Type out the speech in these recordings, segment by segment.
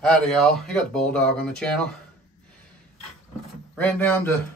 Howdy y'all, you got the Bulldog on the channel. Ran down to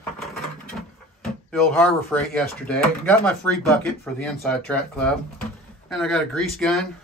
the old Harbor Freight yesterday. And got my free bucket for the Inside Track Club. And I got a grease gun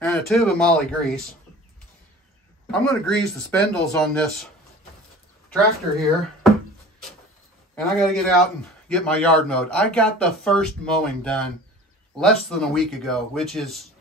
and a tube of moly grease. I'm going to grease the spindles on this tractor here. And I got to get out and get my yard mowed. I got the first mowing done less than a week ago, which is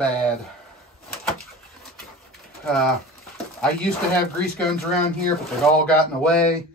bad. Uh, I used to have grease guns around here, but they've all gotten away.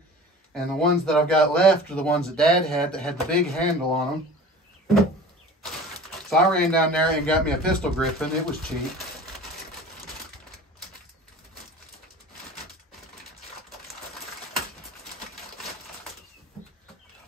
And the ones that I've got left are the ones that Dad had that had the big handle on them. So I ran down there and got me a pistol grip, and it was cheap.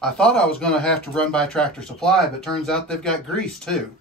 I thought I was going to have to run by Tractor Supply, but turns out they've got grease too.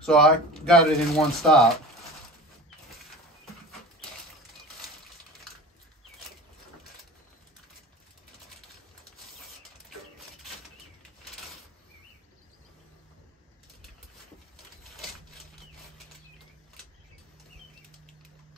So I got it in one stop.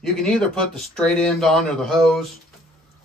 You can either put the straight end on or the hose.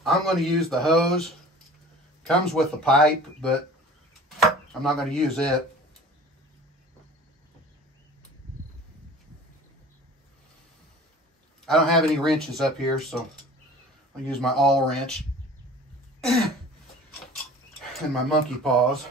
I'm going to use the hose. Comes with the pipe, but I'm not going to use it. I don't have any wrenches up here, so I'll use my awl wrench and my monkey paws.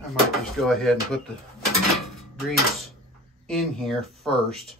I might just go ahead and put the grease in here first.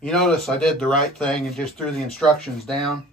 You notice I did the right thing and just threw the instructions down.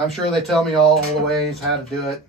I'm sure they tell me all the ways how to do it.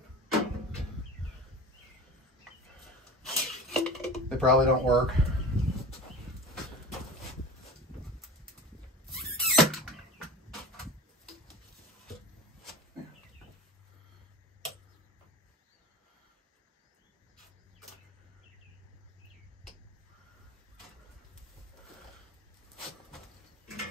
They probably don't work.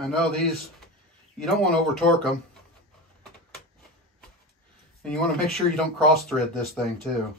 I know these, you don't want to over torque them. And you want to make sure you don't cross thread this thing too.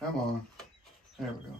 Come on. There we go.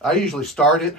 I usually start it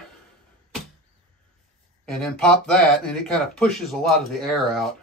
and then pop that and it kind of pushes a lot of the air out.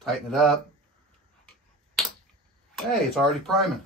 Tighten it up. Hey, it's already priming.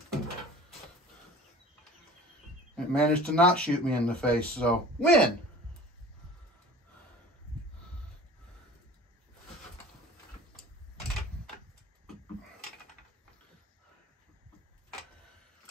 It managed to not shoot me in the face, so win!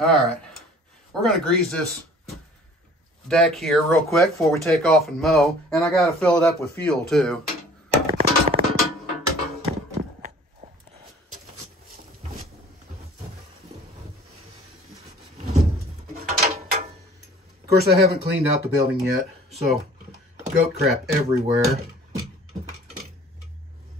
All right, we're gonna grease this deck here real quick before we take off and mow, and I gotta fill it up with fuel too. Course, I haven't cleaned out the building yet, so goat crap everywhere.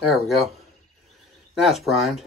There we go. Now it's primed.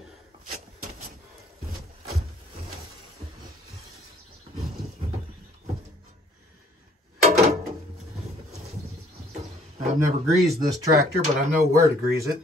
I've never greased this tractor, but I know where to grease it.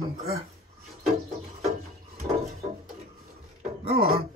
Okay. Go on.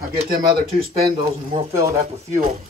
I'll get them other two spindles and we'll fill it up with fuel.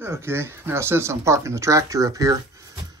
Okay, now since I'm parking the tractor up here,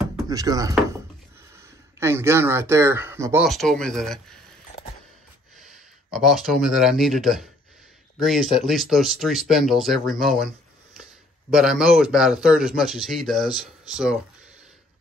I'm just gonna hang the gun right there. My boss told me that I, my boss told me that I needed to grease at least those three spindles every mowing. But I mow about a third as much as he does, so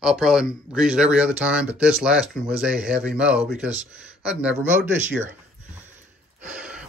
I'll probably grease it every other time. But this last one was a heavy mow because I'd never mowed this year.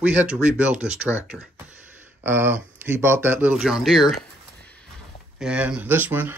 We had to rebuild this tractor. Uh, he bought that little John Deere and this one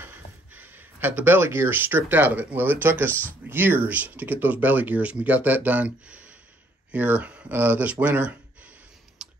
had the belly gears stripped out of it. Well, it took us years to get those belly gears. We got that done here uh, this winter.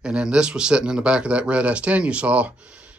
And then this was sitting in the back of that red S10 you saw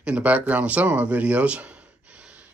in the background in some of my videos.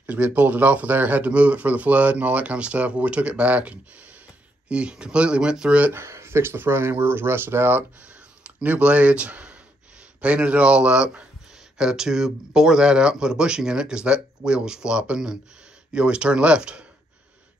Because we had pulled it off of there, had to move it for the flood and all that kind of stuff. Well, we took it back and he completely went through it, fixed the front end where it was rusted out, new blades, painted it all up, had to tube bore that out and put a bushing in it because that wheel was flopping and you always turn left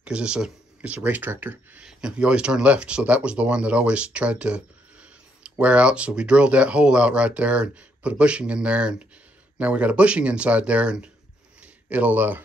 because it's a it's a race tractor. You, know, you always turn left. So that was the one that always tried to wear out. So we drilled that hole out right there and put a bushing in there. And now we got a bushing inside there and it'll, uh,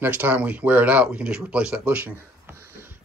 next time we wear it out, we can just replace that bushing.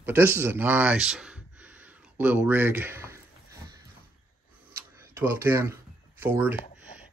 But this is a nice little rig. 1210 Ford.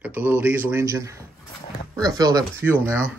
Got the little diesel engine. We're gonna fill it up with fuel now.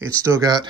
It's still got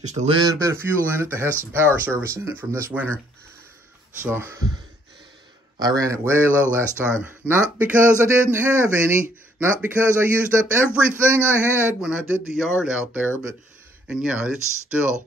just a little bit of fuel in it that has some power service in it from this winter. So I ran it way low last time. Not because I didn't have any, not because I used up everything I had when I did the yard out there, but, and yeah, it's still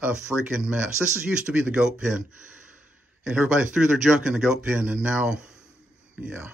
a freaking mess. This is used to be the goat pen. And everybody threw their junk in the goat pen, and now, yeah,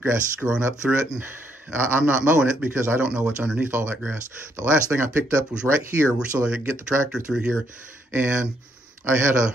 grass is growing up through it, and I, am not mowing it because I don't know what's underneath all that grass. The last thing I picked up was right here, so I could get the tractor through here, and I had a,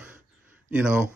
you know,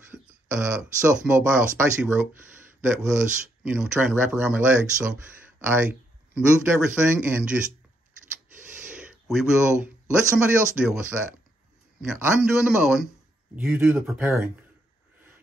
a self-mobile spicy rope that was, you know, trying to wrap around my legs, so I moved everything and just, we will let somebody else deal with that. Yeah, I'm doing the mowing. You do the preparing.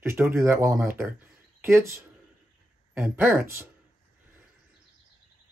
Just don't do that while I'm out there. Kids and parents,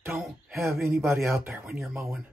don't have anybody out there when you're mowing.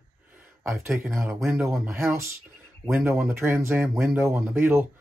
I've taken out a window on my house, window on the Trans Am, window on the Beetle,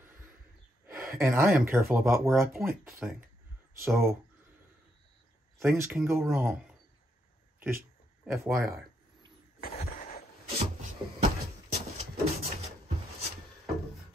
and I am careful about where I point the thing. So things can go wrong. Just FYI.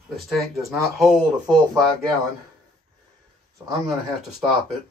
This tank does not hold a full five gallon. So I'm going to have to stop it.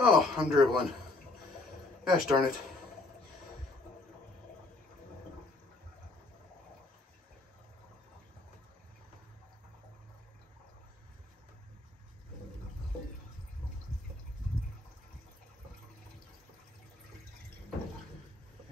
Oh, I'm dribbling. Gosh darn it.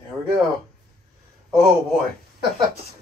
There we go. Oh boy.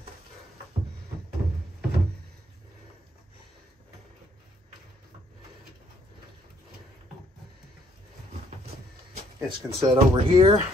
This can set over here.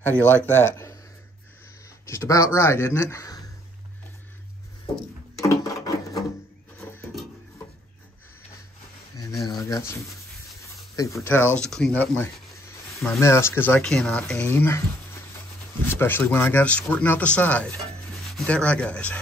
How do you like that? Just about right, isn't it? And now I got some paper towels to clean up my, my mess because I cannot aim, especially when I got it squirting out the side. Ain't that right, guys?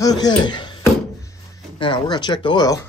Okay. Now we're to check the oil.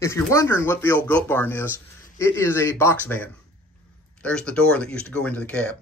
If you're wondering what the old goat barn is, it is a box van. There's the door that used to go into the cab.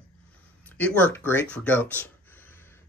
It worked great for goats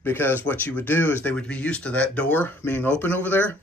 because what you would do is they would be used to that door being open over there.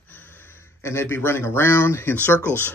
and they'd be running around in circles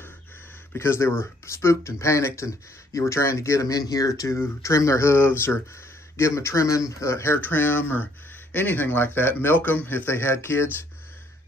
because they were spooked and panicked and you were trying to get them in here to trim their hooves or give them a trimming, uh, hair trim or anything like that. Milk them if they had kids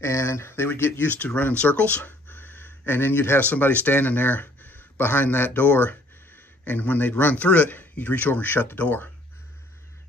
and they would get used to running circles. And then you'd have somebody standing there behind that door. And when they'd run through it, you'd reach over and shut the door.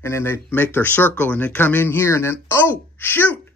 And then they'd make their circle and they'd come in here and then, oh, shoot,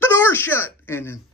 the door's shut. And then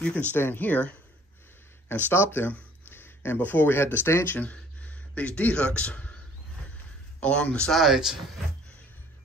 you can stand here and stop them. And before we had the stanchion, these D-hooks along the sides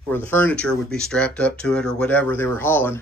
where the furniture would be strapped up to it or whatever they were hauling.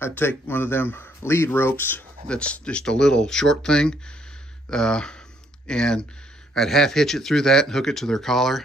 I'd take one of them lead ropes that's just a little short thing uh, and I'd half hitch it through that and hook it to their collar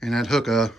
and I'd hook a,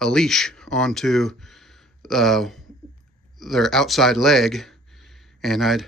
a leash onto uh, their outside leg and I'd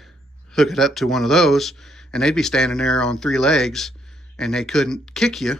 hook it up to one of those and they'd be standing there on three legs and they couldn't kick you.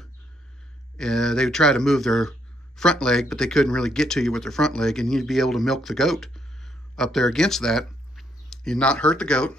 Uh, they would try to move their front leg, but they couldn't really get to you with their front leg, and you'd be able to milk the goat up there against that. You'd not hurt the goat,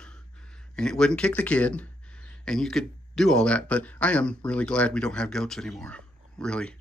and it wouldn't kick the kid, and you could do all that. But I am really glad we don't have goats anymore. Really,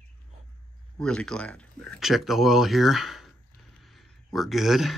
really glad. There, check the oil here. We're good.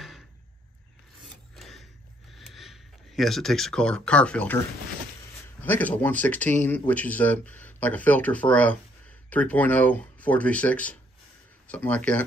Yes, it takes a car, car filter. I think it's a 116, which is a like a filter for a 3.0 Ford V6 something like that.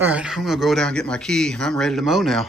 All right, I'm gonna go down and get my key and I'm ready to mow now.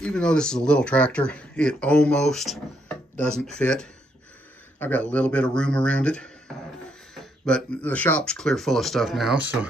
Even though this is a little tractor, it almost doesn't fit. I've got a little bit of room around it, but the shop's clear full of stuff now, so.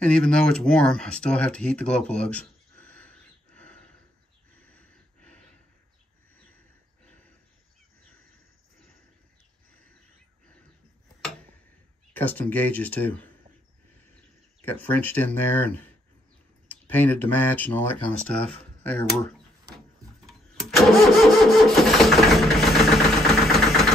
And even though it's warm, I still have to heat the glow plugs. Custom gauges too. Got Frenched in there and painted to match and all that kind of stuff. There, we're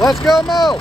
Let's go mow.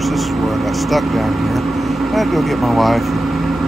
course, this is where I got stuck down here. I had to go get my wife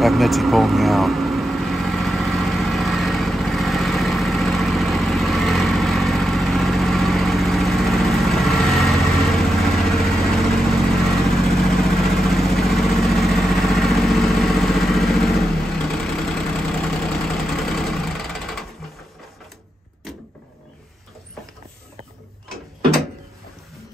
have Mitzi pull me out.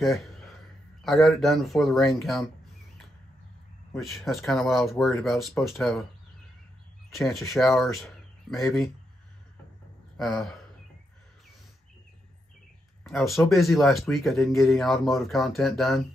Okay, I got it done before the rain come, which that's kind of what I was worried about. It's supposed to have a chance of showers, maybe. Uh, I was so busy last week, I didn't get any automotive content done.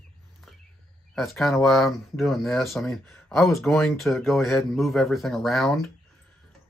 That's kind of why I'm doing this. I mean, I was going to go ahead and move everything around.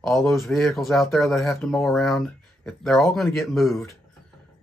All those vehicles out there that I have to mow around, they're all going to get moved,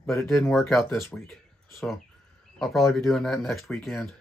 but it didn't work out this week. So I'll probably be doing that next weekend.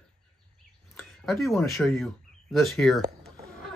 I do want to show you this here.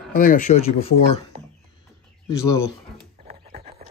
I think I've showed you before. These little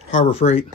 Harbor Freight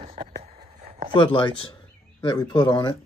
floodlights that we put on it.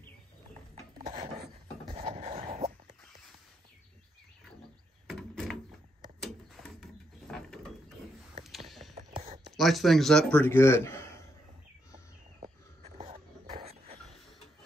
Lights things up pretty good.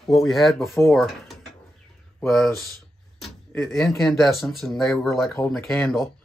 What we had before was incandescents and they were like holding a candle.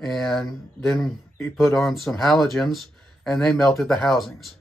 And then we put on some halogens and they melted the housings.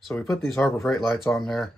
So we put these Harbor Freight lights on there.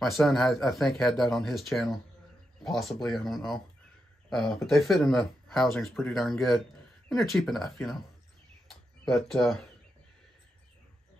My son, I think, had that on his channel. Possibly, I don't know. Uh, but they fit in the housings pretty darn good. And they're cheap enough, you know. But uh,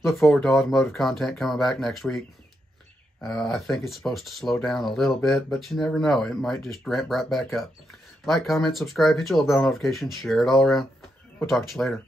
look forward to automotive content coming back next week. Uh, I think it's supposed to slow down a little bit, but you never know. It might just ramp right back up. Like, comment, subscribe, hit your little bell notification, share it all around. We'll talk to you later.